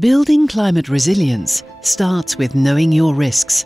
Building climate resilience starts with knowing your risks,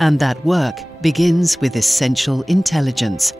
and that work begins with essential intelligence.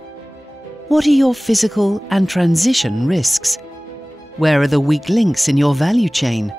What are your physical and transition risks? Where are the weak links in your value chain?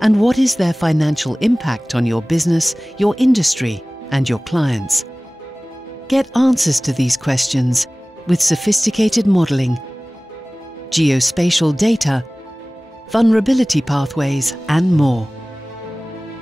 And what is their financial impact on your business, your industry, and your clients? Get answers to these questions with sophisticated modelling, geospatial data, vulnerability pathways, and more.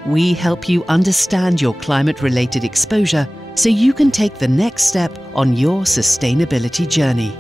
We help you understand your climate related exposure so you can take the next step on your sustainability journey.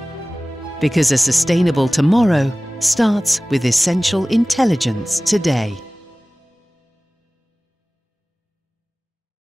Because a sustainable tomorrow starts with essential intelligence today.